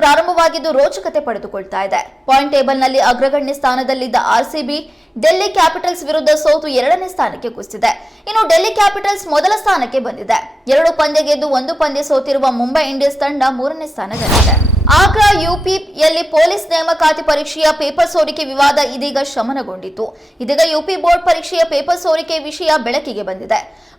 ಶುರುವಾಗಿದ್ದು ರೋಚಕತೆ ಪಡೆದುಕೊಳ್ತಾ ಇದೆ. ಪಾಯಿಂಟ್ ಟೇಬಲ್ನಲ್ಲಿ ಅಗ್ರಗಣ್ಯ ಸ್ಥಾನದಲ್ಲಿದ್ದ ಆರ್ಸಿಬಿ, ಡೆಲ್ಲಿ ಕ್ಯಾಪಿಟಲ್ಸ್ ವಿರುದ್ಧ ಸೋತು ಎರಡನೇ ಸ್ಥಾನಕ್ಕೆ ಕುಸಿದಿದೆ. ಇನ್ನು ಡೆಲ್ಲಿ ಕ್ಯಾಪಿಟಲ್ಸ್ ಮೊದಲ ಸ್ಥಾನಕ್ಕೆ ಬಂದಿದೆ. ಎರಡು ಪಂದ್ಯ ಗೆದ್ದು ಒಂದು ಪಂದ್ಯ ಸೋತಿರುವ ಮುಂಬೈ ಇಂಡಿಯನ್ಸ್ ತಂಡ ಮೂರನೇ ಸ್ಥಾನದಲ್ಲಿದೆ. ಆಗ್ರಾ ಯುಪಿಯಲ್ಲಿ ಪೊಲೀಸ್ ನೇಮಕಾತಿ ಪರೀಕ್ಷೆಯ ಪೇಪರ್ ಸೋರಿಕೆ ವಿವಾದ ಇದೀಗ ಶಮನಗೊಂಡಿತು ಇದೀಗ ಯುಪಿ ಬೋರ್ಡ್ ಪರೀಕ್ಷೆಯ ಪೇಪರ್ ಸೋರಿಕೆ ವಿಷಯ ಬೆಳಕಿಗೆ ಬಂದಿದೆ.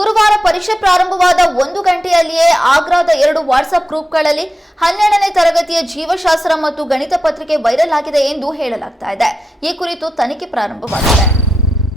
ಗುರುವಾರ ಪರೀಕ್ಷೆ ಪ್ರಾರಂಭವಾದ ಒಂದು ಗಂಟೆಯಲ್ಲಿಯೇ ಆಗ್ರಾದ ಎರಡು ವಾಟ್ಸ್ಆಪ್ ಗ್ರೂಪ್ಗಳಲ್ಲಿ ಹನ್ನೆರಡನೇ ತರಗತಿಯ ಜೀವಶಾಸ್ತ್ರ ಮತ್ತು ಗಣಿತ ಪತ್ರಿಕೆ ವೈರಲ್ ಆಗಿದೆ ಎಂದು ಹೇಳಲಾಗ್ತಾ ಇದೆ. ಈ ಕುರಿತು ತನಿಖೆ ಪ್ರಾರಂಭವಾಗಿದೆ.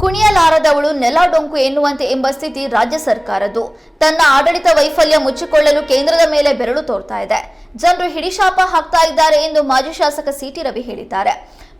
ಕುಣಿಯಲಾರದವಳು ನೆಲ ಡೊಂಕು ಎನ್ನುವಂತೆ ಎಂಬ ಸ್ಥಿತಿ ರಾಜ್ಯ ಸರ್ಕಾರದ್ದು. ತನ್ನ ಆಡಳಿತ ವೈಫಲ್ಯ ಮುಚ್ಚಿಕೊಳ್ಳಲು ಕೇಂದ್ರದ ಮೇಲೆ ಬೆರಳು ತೋರ್ತಾ ಇದೆ. ಜನರು ಹಿಡಿಶಾಪ ಹಾಕ್ತಾ ಇದ್ದಾರೆ ಎಂದು ಮಾಜಿ ಶಾಸಕ ಸಿಟಿ ರವಿ ಹೇಳಿದ್ದಾರೆ.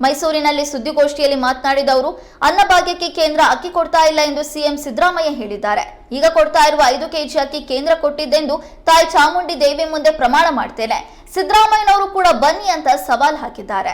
ಮೈಸೂರಿನಲ್ಲಿ ಸುದ್ದಿಗೋಷ್ಠಿಯಲ್ಲಿ ಮಾತನಾಡಿದ ಅವರು ಅನ್ನಭಾಗ್ಯಕ್ಕೆ ಕೇಂದ್ರ ಅಕ್ಕಿ ಕೊಡ್ತಾ ಇಲ್ಲ ಎಂದು ಸಿಎಂ ಸಿದ್ದರಾಮಯ್ಯ ಹೇಳಿದ್ದಾರೆ. ಈಗ ಕೊಡ್ತಾ ಇರುವ ಐದು ಕೆಜಿ ಅಕ್ಕಿ ಕೇಂದ್ರ ಕೊಟ್ಟಿದ್ದೆಂದು ತಾಯಿ ಚಾಮುಂಡಿ ದೇವಿ ಮುಂದೆ ಪ್ರಮಾಣ ಮಾಡ್ತೇನೆ. ಸಿದ್ದರಾಮಯ್ಯನವರು ಕೂಡ ಬನ್ನಿ ಅಂತ ಸವಾಲ್ ಹಾಕಿದ್ದಾರೆ.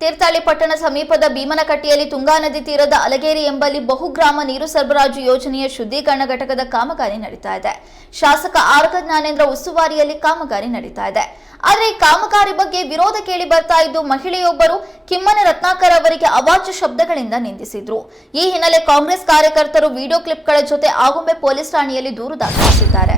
ತೀರ್ಥಹಳ್ಳಿ ಪಟ್ಟಣ ಸಮೀಪದ ಭೀಮನಕಟ್ಟಿಯಲ್ಲಿ ತುಂಗಾ ನದಿ ತೀರದ ಅಲಗೇರಿ ಎಂಬಲ್ಲಿ ಬಹುಗ್ರಾಮ ನೀರು ಸರಬರಾಜು ಯೋಜನೆಯ ಶುದ್ಧೀಕರಣ ಘಟಕದ ಕಾಮಗಾರಿ ನಡೀತಾ ಇದೆ. ಶಾಸಕ ಆರಗ ಜ್ಞಾನೇಂದ್ರ ಉಸ್ತುವಾರಿಯಲ್ಲಿ ಕಾಮಗಾರಿ ನಡೀತಾ ಇದೆ. ಆದರೆ ಈ ಕಾಮಗಾರಿ ಬಗ್ಗೆ ವಿರೋಧ ಕೇಳಿ ಬರ್ತಾ ಇದ್ದು ಮಹಿಳೆಯೊಬ್ಬರು ಕಿಮ್ಮನೆ ರತ್ನಾಕರ್ ಅವರಿಗೆ ಅವಾಚ್ಯ ಶಬ್ದಗಳಿಂದ ನಿಂದಿಸಿದ್ರು. ಈ ಹಿನ್ನೆಲೆ ಕಾಂಗ್ರೆಸ್ ಕಾರ್ಯಕರ್ತರು ವಿಡಿಯೋ ಕ್ಲಿಪ್ಗಳ ಜೊತೆ ಆಗುಂಬೆ ಪೊಲೀಸ್ ಠಾಣೆಯಲ್ಲಿ ದೂರು ದಾಖಲಿಸಿದ್ದಾರೆ.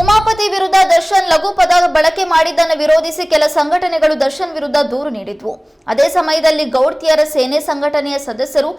ಉಮಾಪತಿ ವಿರುದ್ಧ ದರ್ಶನ್ ಲಘು ಪದ ಬಳಕೆ ಮಾಡಿದ್ದನ್ನು ವಿರೋಧಿಸಿ ಕೆಲ ಸಂಘಟನೆಗಳು ದರ್ಶನ್ ವಿರುದ್ಧ ದೂರು ನೀಡಿದ್ವು. ಅದೇ ಸಮಯದಲ್ಲಿ ಗೌಡ್ತಿಯರ ಸೇನೆ ಸಂಘಟನೆಯ ಸದಸ್ಯರು,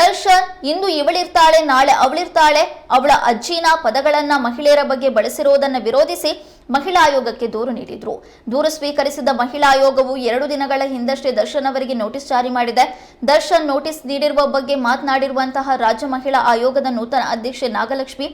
ದರ್ಶನ್, ಇಂದು ಇವಳಿರ್ತಾಳೆ, ನಾಳೆ ಅವಳಿರ್ತಾಳೆ, ಅವಳ ಅಜ್ಜಿನ ಪದಗಳನ್ನ ಮಹಿಳೆಯರ ಬಗ್ಗೆ ಬಳಸಿರುವುದನ್ನು ವಿರೋಧಿಸಿ ಮಹಿಳಾ ಆಯೋಗಕ್ಕೆ ದೂರು ನೀಡಿದ್ರು. ದೂರು ಸ್ವೀಕರಿಸಿದ ಮಹಿಳಾ ಆಯೋಗವು ಎರಡು ದಿನಗಳ ಹಿಂದಷ್ಟೇ ದರ್ಶನ್ ಅವರಿಗೆ ನೋಟಿಸ್ ಜಾರಿ ಮಾಡಿದೆ. ದರ್ಶನ್ ನೋಟಿಸ್ ನೀಡಿರುವ ಬಗ್ಗೆ ಮಾತನಾಡಿರುವಂತಹ ರಾಜ್ಯ ಮಹಿಳಾ ಆಯೋಗದ ನೂತನ ಅಧ್ಯಕ್ಷೆ ನಾಗಲಕ್ಷ್ಮಿ,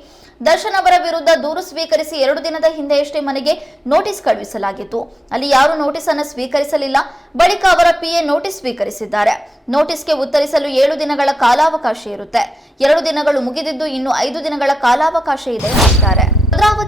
ದರ್ಶನ್ ಅವರ ವಿರುದ್ಧ ದೂರು ಸ್ವೀಕರಿಸಿ ಎರಡು ದಿನದ ಹಿಂದೆಯಷ್ಟೇ ಮನೆಗೆ ನೋಟಿಸ್ ಕಳುಹಿಸಲಾಗಿತ್ತು. ಅಲ್ಲಿ ಯಾರು ನೋಟಿಸ್ ಅನ್ನು ಸ್ವೀಕರಿಸಲಿಲ್ಲ. ಬಳಿಕ ಅವರ ಪಿಎ ನೋಟಿಸ್ ಸ್ವೀಕರಿಸಿದ್ದಾರೆ. ನೋಟಿಸ್ಗೆ ಉತ್ತರಿಸಲು ಏಳು ದಿನಗಳ ಕಾಲಾವಕಾಶ ಇರುತ್ತೆ. ಎರಡು ದಿನಗಳು ಮುಗಿದಿದ್ದು ಇನ್ನು ಐದು ದಿನಗಳ ಕಾಲಾವಕಾಶ ಇದೆ ಎಂದಿದ್ದಾರೆ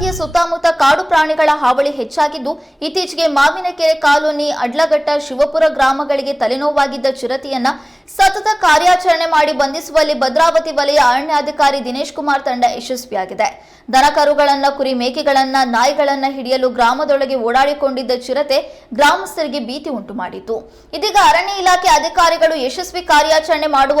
ಭದ್ರಾವತಿಯ ಸುತ್ತಮುತ್ತ ಕಾಡು ಪ್ರಾಣಿಗಳ ಹಾವಳಿ ಹೆಚ್ಚಾಗಿದ್ದು, ಇತ್ತೀಚೆಗೆ ಮಾವಿನಕೆರೆ ಕಾಲೋನಿ, ಅಡ್ಲಘಟ್ಟ, ಶಿವಪುರ ಗ್ರಾಮಗಳಿಗೆ ತಲೆನೋವಾಗಿದ್ದ ಚಿರತೆಯನ್ನ ಸತತ ಕಾರ್ಯಾಚರಣೆ ಮಾಡಿ ಬಂಧಿಸುವಲ್ಲಿ ಭದ್ರಾವತಿ ವಲಯ ಅರಣ್ಯಾಧಿಕಾರಿ ದಿನೇಶ್ ಕುಮಾರ್ ತಂಡ ಯಶಸ್ವಿಯಾಗಿದೆ. ದನಕರುಗಳನ್ನ, ಕುರಿ ಮೇಕೆಗಳನ್ನ, ನಾಯಿಗಳನ್ನ ಹಿಡಿಯಲು ಗ್ರಾಮದೊಳಗೆ ಓಡಾಡಿಕೊಂಡಿದ್ದ ಚಿರತೆ ಗ್ರಾಮಸ್ಥರಿಗೆ ಭೀತಿ ಉಂಟು ಮಾಡಿತು ಇದೀಗ ಅರಣ್ಯ ಇಲಾಖೆ ಅಧಿಕಾರಿಗಳು ಯಶಸ್ವಿ ಕಾರ್ಯಾಚರಣೆ ಮಾಡುವ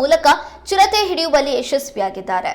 ಮೂಲಕ ಚಿರತೆ ಹಿಡಿಯುವಲ್ಲಿ ಯಶಸ್ವಿಯಾಗಿದ್ದಾರೆ.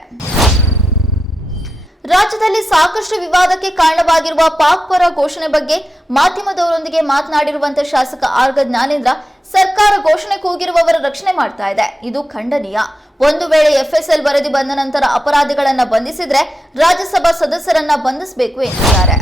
ರಾಜ್ಯದಲ್ಲಿ ಸಾಕಷ್ಟು ವಿವಾದಕ್ಕೆ ಕಾರಣವಾಗಿರುವ ಪಾಕ್ ಪರ ಘೋಷಣೆ ಬಗ್ಗೆ ಮಾಧ್ಯಮದವರೊಂದಿಗೆ ಮಾತನಾಡಿರುವಂತೆ ಶಾಸಕ ಆರ್ಗ ಜ್ಞಾನೇಂದ್ರ ಸರ್ಕಾರ ಘೋಷಣೆ ಕೂಗಿರುವವರ ರಕ್ಷಣೆ ಮಾಡ್ತಾ ಇದೆ. ಇದು ಖಂಡನೀಯ. ಒಂದು ವೇಳೆ ಎಫ್ಎಸ್ಎಲ್ ವರದಿ ಬಂದ ನಂತರ ಅಪರಾಧಿಗಳನ್ನ ಬಂಧಿಸಿದ್ರೆ ರಾಜ್ಯಸಭಾ ಸದಸ್ಯರನ್ನ ಬಂಧಿಸಬೇಕು ಎನ್ನುತ್ತಾರೆ.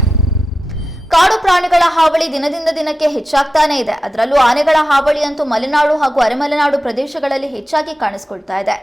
ಕಾಡು ಪ್ರಾಣಿಗಳ ಹಾವಳಿ ದಿನದಿಂದ ದಿನಕ್ಕೆ ಹೆಚ್ಚಾಗ್ತಾನೆ ಇದೆ. ಅದರಲ್ಲೂ ಆನೆಗಳ ಹಾವಳಿ ಅಂತೂ ಮಲೆನಾಡು ಹಾಗೂ ಅರೆಮಲೆನಾಡು ಪ್ರದೇಶಗಳಲ್ಲಿ ಹೆಚ್ಚಾಗಿ ಕಾಣಿಸಿಕೊಳ್ತಾ ಇದೆ.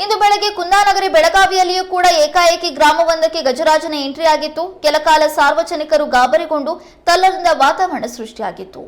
ಇಂದು ಬೆಳಗ್ಗೆ ಕುಂದಾನಗರಿ ಬೆಳಗಾವಿಯಲ್ಲಿಯೂ ಕೂಡ ಏಕಾಏಕಿ ಗ್ರಾಮವೊಂದಕ್ಕೆ ಗಜರಾಜನ ಎಂಟ್ರಿ ಆಗಿತ್ತು. ಕೆಲಕಾಲ ಸಾರ್ವಜನಿಕರು ಗಾಬರಿಗೊಂಡು ತಲ್ಲರಿಂದ ವಾತಾವರಣ ಸೃಷ್ಟಿಯಾಗಿತ್ತು.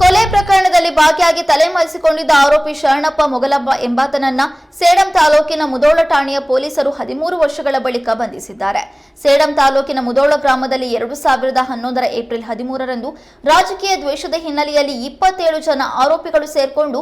ಕೊಲೆ ಪ್ರಕರಣದಲ್ಲಿ ಭಾಗಿಯಾಗಿ ತಲೆಮರೆಸಿಕೊಂಡಿದ್ದ ಆರೋಪಿ ಶರಣಪ್ಪ ಮೊಗಲಪ್ಪ ಎಂಬಾತನನ್ನ ಸೇಡಂ ತಾಲೂಕಿನ ಮುದೋಳ ಠಾಣೆಯ ಪೊಲೀಸರು ಹದಿಮೂರು ವರ್ಷಗಳ ಬಳಿಕ ಬಂಧಿಸಿದ್ದಾರೆ. ಸೇಡಂ ತಾಲೂಕಿನ ಮುದೋಳ ಗ್ರಾಮದಲ್ಲಿ ಎರಡು ಸಾವಿರದ ಹನ್ನೊಂದರ ಏಪ್ರಿಲ್ ಹದಿಮೂರರಂದು ರಾಜಕೀಯ ದ್ವೇಷದ ಹಿನ್ನೆಲೆಯಲ್ಲಿ ಇಪ್ಪತ್ತೇಳು ಜನ ಆರೋಪಿಗಳು ಸೇರ್ಕೊಂಡು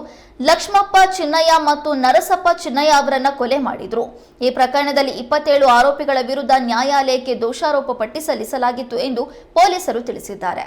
ಲಕ್ಷ್ಮಪ್ಪ ಚಿನ್ನಯ್ಯ ಮತ್ತು ನರಸಪ್ಪ ಚಿನ್ನಯ್ಯ ಅವರನ್ನ ಕೊಲೆ ಮಾಡಿದ್ರು. ಈ ಪ್ರಕರಣದಲ್ಲಿ ಇಪ್ಪತ್ತೇಳು ಆರೋಪಿಗಳ ವಿರುದ್ಧ ನ್ಯಾಯಾಲಯಕ್ಕೆ ದೋಷಾರೋಪ ಪಟ್ಟಿ ಸಲ್ಲಿಸಲಾಗಿತ್ತು ಎಂದು ಪೊಲೀಸರು ತಿಳಿಸಿದ್ದಾರೆ.